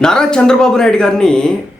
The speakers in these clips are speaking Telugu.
నారా చంద్రబాబు నాయుడు గారిని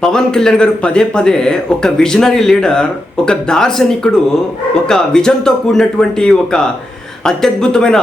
పవన్ కళ్యాణ్ గారు పదే పదే ఒక విజనరీ లీడర్ ఒక దార్శనికుడు ఒక విజన్తో కూడినటువంటి ఒక అత్యద్భుతమైన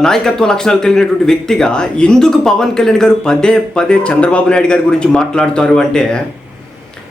నాయకత్వ లక్షణాలు కలిగినటువంటి వ్యక్తిగా ఎందుకు పవన్ కళ్యాణ్ గారు పదే పదే చంద్రబాబు నాయుడు గారి గురించి మాట్లాడుతారు అంటే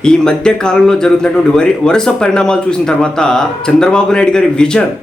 ఈ మధ్య కాలంలో జరుగుతున్నటువంటి వరి వరుస పరిణామాలు చూసిన తర్వాత చంద్రబాబు నాయుడు గారి విజన్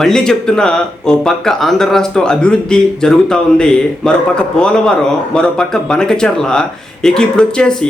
మళ్ళీ చెప్తున్నా ఓ పక్క ఆంధ్ర రాష్ట్రం అభివృద్ధి జరుగుతూ ఉంది మరో పక్క పోలవరం మరో పక్క బనకచెర్ల. ఇక ఇప్పుడు వచ్చేసి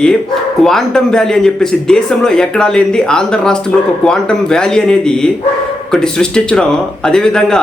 క్వాంటమ్ వ్యాలీ అని చెప్పేసి దేశంలో ఎక్కడా లేనిది ఆంధ్ర రాష్ట్రంలో ఒక క్వాంటమ్ వ్యాలీ అనేది ఒకటి సృష్టించడం. అదేవిధంగా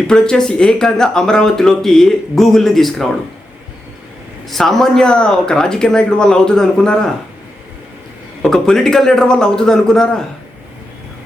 ఇప్పుడు వచ్చేసి ఏకంగా అమరావతిలోకి గూగుల్ని తీసుకురావడం. సామాన్య ఒక రాజకీయ నాయకుడు వల్ల అవుతుంది అనుకున్నారా? ఒక పొలిటికల్ లీడర్ వల్ల అవుతుంది అనుకున్నారా?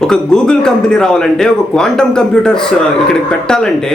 ఒక గూగుల్ కంపెనీ రావాలంటే ఒక క్వాంటమ్ కంప్యూటర్స్ ఇక్కడికి పెట్టాలంటే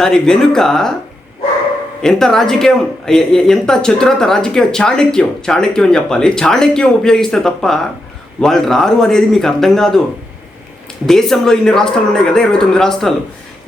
దాని వెనుక ఎంత రాజకీయం ఎంత చతురత రాజకీయ చాణక్యం చాణక్యం అని చెప్పాలి. చాణక్యం ఉపయోగిస్తే తప్ప వాళ్ళు రారు అనేది మీకు అర్థం కాదు. దేశంలో ఇన్ని రాష్ట్రాలు ఉన్నాయి కదా ఇరవై తొమ్మిది రాష్ట్రాలు.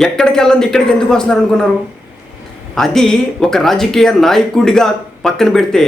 ఎక్కడికి వెళ్ళండి ఇక్కడికి ఎందుకు వస్తున్నారు అనుకున్నారు? అది ఒక రాజకీయ నాయకుడిగా పక్కన పెడితే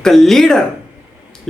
ఒక లీడర్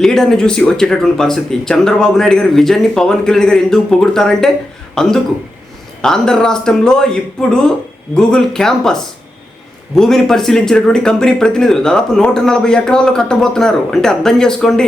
లీడర్ని చూసి వచ్చేటటువంటి పరిస్థితి. చంద్రబాబు నాయుడు గారి విజన్ని పవన్ కళ్యాణ్ గారు ఎందుకు పొగుడుతారంటే అందుకు ఆంధ్ర రాష్ట్రంలో ఇప్పుడు గూగుల్ క్యాంపస్ భూమిని పరిశీలించినటువంటి కంపెనీ ప్రతినిధులు దాదాపు నూట నలభై ఎకరాల్లో కట్టబోతున్నారు. అంటే అర్థం చేసుకోండి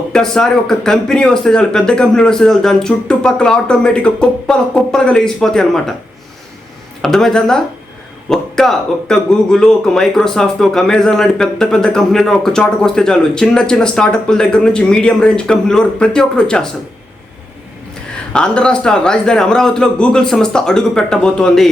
ఒక్కసారి ఒక కంపెనీ వస్తే చాలు పెద్ద కంపెనీలు వస్తే చాలు దాని చుట్టుపక్కల ఆటోమేటిక్గా కుప్పల కుప్పలుగా లేచిపోతాయి అనమాట అర్థమవుతుందా ఒక్క ఒక్క గూగుల్ ఒక మైక్రోసాఫ్ట్ ఒక అమెజాన్ లాంటి పెద్ద పెద్ద కంపెనీలు ఒక చోటకు వస్తే చాలు. చిన్న చిన్న స్టార్టప్ల దగ్గర నుంచి మీడియం రేంజ్ కంపెనీల వరకు ప్రతి ఒక్కరు వచ్చేస్తారు. ఆంధ్ర రాష్ట్ర రాజధాని అమరావతిలో గూగుల్ సంస్థ అడుగు పెట్టబోతోంది.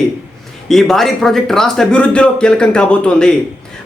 ఈ భారీ ప్రాజెక్ట్ రాష్ట్ర అభివృద్ధిలో కీలకం కాబోతోంది.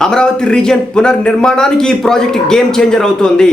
అమరావతి రీజియన్ పునర్నిర్మాణానికి ఈ ప్రాజెక్ట్ గేమ్ చేంజర్ అవుతోంది.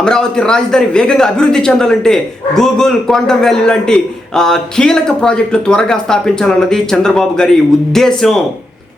అమరావతి రాజధాని వేగంగా అభివృద్ధి చెందాలంటే గూగుల్ క్వాంటమ్ వ్యాలీ లాంటి కీలక ప్రాజెక్టులు త్వరగా స్థాపించాలన్నది చంద్రబాబు గారి ఉద్దేశం.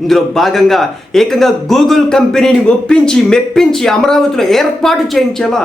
ఇందులో భాగంగా ఏకంగా గూగుల్ కంపెనీని ఒప్పించి మెప్పించి అమరావతిలో ఏర్పాటు చేయించేలా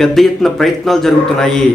పెద్ద ఎత్తున ప్రయత్నాలు జరుగుతున్నాయి.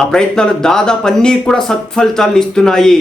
ఆ ప్రయత్నాలు దాదాపు అన్నీ కూడా సత్ఫలితాలను ఇస్తున్నాయి.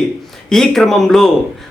ఈ క్రమంలో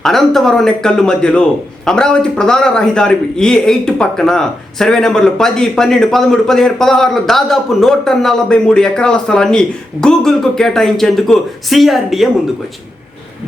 అనంతవరం నెక్కల్లు మధ్యలో అమరావతి ప్రధాన రహదారి ఈ ఎయిట్ పక్కన సర్వే నెంబర్లు పది పన్నెండు పదమూడు పదిహేను పదహారులో దాదాపు నూట నలభై మూడు ఎకరాల స్థలాన్ని గూగుల్కు కేటాయించేందుకు సిఆర్డిఏ ముందుకు వచ్చింది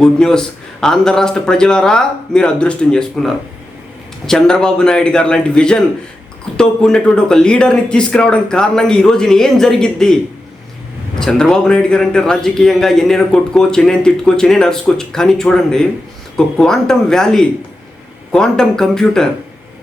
గుడ్ న్యూస్. ఆంధ్ర రాష్ట్ర ప్రజలారా మీరు అదృష్టం చేసుకున్నారు. చంద్రబాబు నాయుడు గారు లాంటి విజన్తో కూడినటువంటి ఒక లీడర్ని తీసుకురావడం కారణంగా ఈరోజు ఏం జరిగిద్ది? చంద్రబాబు నాయుడు గారు అంటే రాజకీయంగా ఎన్నైనా కొట్టుకోవచ్చు ఎన్నైనా తిట్టుకోవచ్చు ఎన్నైనా నడుచుకోవచ్చు. కానీ చూడండి ఒక క్వాంటమ్ వ్యాలీ క్వాంటమ్ కంప్యూటర్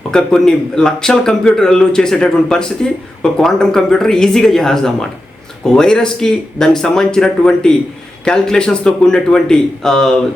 ఒక కొన్ని లక్షల కంప్యూటర్లు చేసేటటువంటి పరిస్థితి ఒక క్వాంటమ్ కంప్యూటర్ ఈజీగా చేసేది అన్నమాట ఒక వైరస్కి దానికి సంబంధించినటువంటి క్యాల్కులేషన్స్తో కూడినటువంటి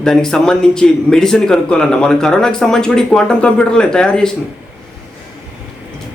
దానికి సంబంధించి మెడిసిన్ కనుక్కోవాలన్న మన కరోనాకి సంబంధించి కూడా ఈ క్వాంటమ్ కంప్యూటర్లే తయారు చేసింది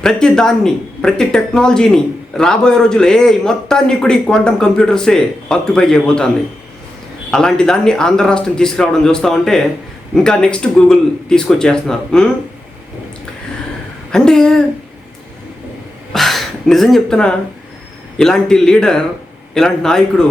ప్రతి దాన్ని ప్రతి టెక్నాలజీని రాబోయే రోజుల్లో ఏ మొత్తాన్ని కూడా ఈ క్వాంటమ్ కంప్యూటర్సే ఆక్యుపై చేయబోతుంది. అలాంటి దాన్ని ఆంధ్ర రాష్ట్రం తీసుకురావడం చూస్తూ ఉంటే ఇంకా నెక్స్ట్ గూగుల్ తీసుకొచ్చేస్తున్నారు. అంటే నిజం చెప్తున్నా ఇలాంటి లీడర్ ఇలాంటి నాయకుడు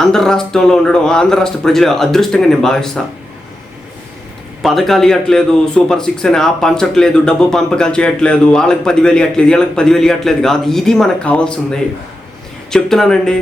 ఆంధ్ర రాష్ట్రంలో ఉండడం ఆంధ్ర రాష్ట్ర ప్రజల అదృష్టంగా నేను భావిస్తాను పథకాలు ఇవ్వట్లేదు సూపర్ సిక్స్ అని ఆ పంచట్లేదు డబ్బు పంపకాలు చేయట్లేదు వాళ్ళకి పదివేలు ఇవ్వట్లేదు వీళ్ళకి పదివేలు ఇవ్వట్లేదు కాదు. ఇది మనకు కావాల్సిందే. చెప్తున్నానండి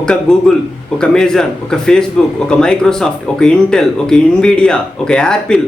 ఒక గూగుల్ ఒక అమెజాన్ ఒక ఫేస్బుక్ ఒక మైక్రోసాఫ్ట్ ఒక ఇంటెల్ ఒక ఇన్విడియా ఒక యాపిల్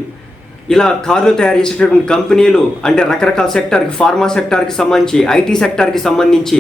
ఇలా కార్లు తయారు చేసేటటువంటి కంపెనీలు అంటే రకరకాల సెక్టార్కి ఫార్మా సెక్టార్కి సంబంధించి ఐటీ సెక్టార్కి సంబంధించి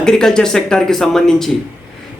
అగ్రికల్చర్ సెక్టార్కి సంబంధించి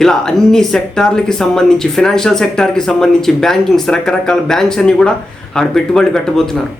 ఇలా అన్ని సెక్టార్లకి సంబంధించి ఫినాన్షియల్ సెక్టార్కి సంబంధించి బ్యాంకింగ్స్ రకరకాల బ్యాంక్స్ అన్నీ కూడా ఆడ పెట్టుబడులు పెట్టబోతున్నారు.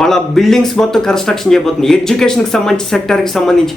వాళ్ళ బిల్డింగ్స్ మొత్తం కన్స్ట్రక్షన్ చేయబోతుంది ఎడ్యుకేషన్కి సంబంధించి సెక్టార్కి సంబంధించి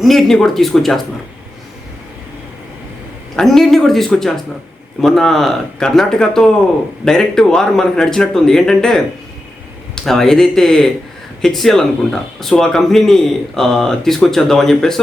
అన్నిటిని కూడా తీసుకొచ్చేస్తున్నారు. అన్నిటిని కూడా తీసుకొచ్చేస్తున్నారు. మొన్న కర్ణాటకతో డైరెక్ట్ వార్ మనకు నడిచినట్టుంది. ఏంటంటే ఏదైతే హెచ్సిఎల్ అనుకుంటా సో ఆ కంపెనీని తీసుకొచ్చేద్దామని తీసుకొచ్చేద్దాం అని చెప్పేసి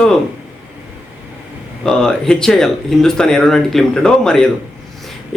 హెచ్ఏఎల్ హిందుస్థాన్ ఏరోనాటిక్ లిమిటెడో మరి ఏదో.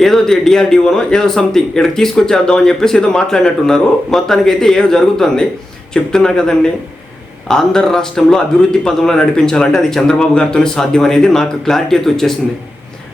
ఏదో డిఆర్డిఓనో ఏదో సంథింగ్ ఇక్కడికి తీసుకొచ్చేద్దాం అని చెప్పేసి ఏదో మాట్లాడినట్టున్నారు. మొత్తానికి అయితే ఏదో జరుగుతుంది. చెప్తున్నా కదండి. ఆంధ్ర రాష్ట్రంలో అభివృద్ధి పదంలో నడిపించాలంటే అది చంద్రబాబు గారితోనే సాధ్యం అనేది నాకు క్లారిటీ అయితే వచ్చేసింది.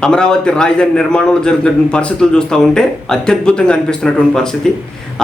అమరావతి రాజధాని నిర్మాణంలో జరుగుతున్నటువంటి పరిస్థితులు చూస్తూ ఉంటే అత్యద్భుతంగా అనిపిస్తున్నటువంటి పరిస్థితి.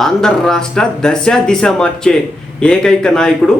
ఆంధ్ర రాష్ట్ర దశ దిశ మార్చే ఏకైక నాయకుడు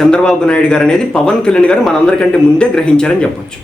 చంద్రబాబు నాయుడు గారు అనేది పవన్ కళ్యాణ్ గారు మనందరికంటే ముందే గ్రహించారని చెప్పొచ్చు.